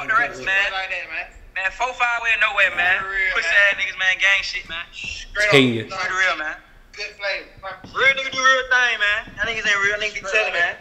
Fuck the rest, man. Like that, man. Man, four five way nowhere, man. Real, Pussy man. ass niggas, man. Gang shit, man. Straight Hey. up. Keep it real, man. Good flavor. Real nigga do real thing, man. Y'all niggas ain't real. Niggas be telling, man.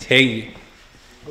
Tell you.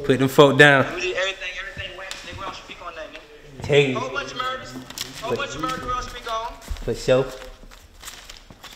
Put them folk down. We did everything, everything went. Nigga, we don't speak on that, man. Tell you. Whole bunch of murders. Whole bunch of murders we don't speak on. For sure.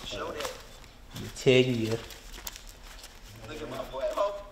Show that. Tell you. Look at my.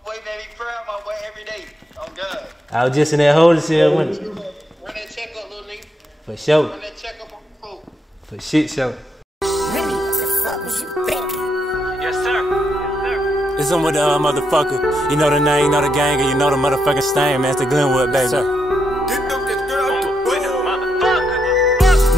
Boy, made me proud, my boy, every day. Oh, God. I was just in that holding cell with him. Run that check up, little nigga. For sure. Run that check up on the food. For shit show. Really, what the fuck was you thinking? Yes, sir. Yes, sir. It's on with the uh, motherfucker. You know the name, you know the gang, and you know the motherfucking stain, man. It's the Glenwood, baby.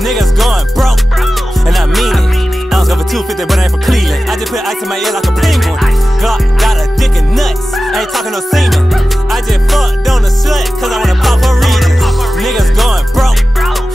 Niggas going broke, and I mean it. Ounce over 250, but I ain't for Cleveland. I just put ice in my ear like a penguin. Glock got a dick and nuts. Ain't talking no semen. I just fucked on a slut, cause I wanna pop her reading. Niggas going broke,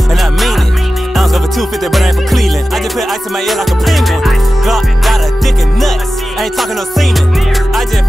and I mean it. Ounce over 250, but I ain't for Cleveland. I just put ice in my ear like a penguin. Glock got a dick and nuts. Ain't talking no semen. I just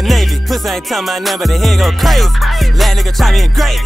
pop Navy. Pussy ain't talking my but the head go crazy. Let nigga try me in gravy.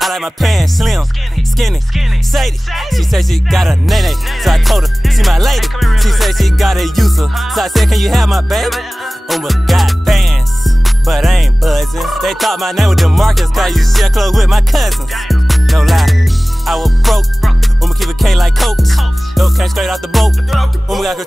I like my pants slim, skinny, shady. She said she got a nene, so I told her she my lady. She said she got a user, so I said, Can you have my baby? Oh Uma got fans, but I ain't buzzing. They thought my name was DeMarcus, cause you share clothes with my cousins.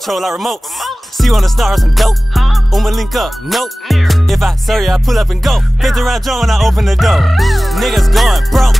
Control our remotes. She wanna start some dope. Uma link up, nope. If I sorry, I pull up and go. 50 round drum when I open the door. Niggas going broke,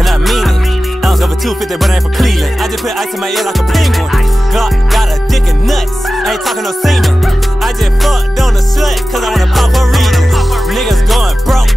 and I mean it. I Ounce over 250, but I ain't for Cleveland. I just put ice in my ear like a penguin. Glock got a dick and nuts. Ain't talking no semen. I just fucked on a slut, cause I wanna pop her reading. Niggas going broke,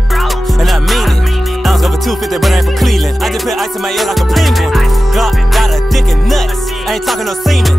and I mean it. I Ounce over 250, but I ain't for Cleveland. I just put ice in my ear like a penguin. Glock got a dick and nuts. Ain't talking no semen.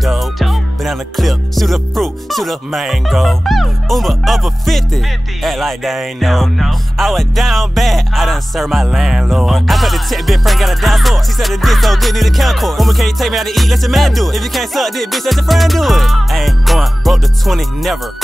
Dope. Banana clip, shoot a fruit, shoot a mango. Uma up a 50, act like they ain't know. I went down bad, I done served my landlord. I cut the check, Big Frank got a down sword. She said the dick so good, need a count cord. Uma can't take me out to eat, let your man do it. If you can't suck dick, bitch, let your friend do it. I ain't going broke the 20, never.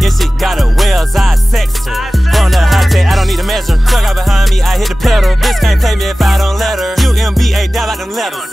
Yeah, she got a whale's eye sex her. On the high tech, I don't need a measure. Truck out behind me, I hit the pedal. Bitch can't pay me if I don't let her. UMBA, die by them letters.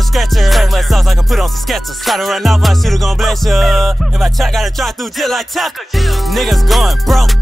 The stretcher. So much sauce, I can put on some sketches. Try to run off, my shooter gon' bless ya. And my truck gotta drive through just like Tucker. Niggas going broke,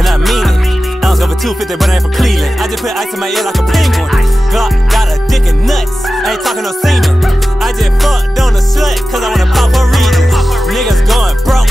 and I mean it. Ounce over 250, but I ain't for Cleveland. I just put ice in my ear like a penguin. Glock got a dick and nuts. Ain't talking no semen. I just fucked on a slut, cause I wanna pop her reading. Niggas going broke,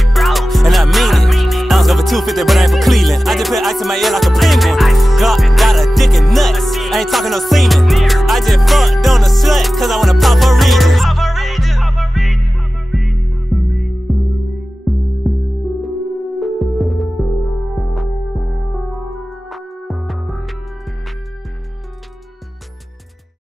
and I mean it. Ounce over 250, but I ain't for Cleveland. I just put ice in my ear like